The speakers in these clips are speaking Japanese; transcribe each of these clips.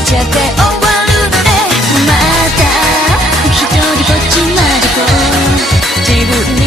れちゃって終わるのねまた一人ぼっちまでこう自分に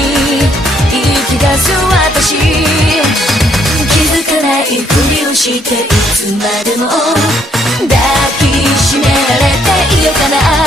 言い聞かす私気づかないふりをしていつまでも抱きしめられていようかな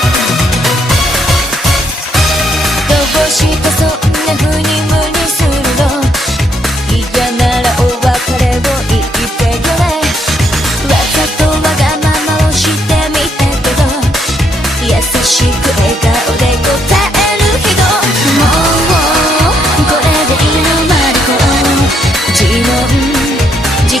最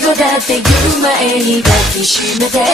後だって言う前に抱きしめて。ね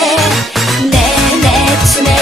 えねえ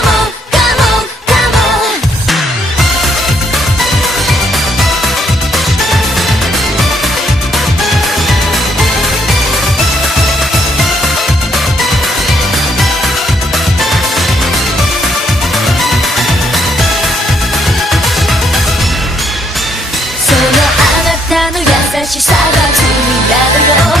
다시 싸가지라고요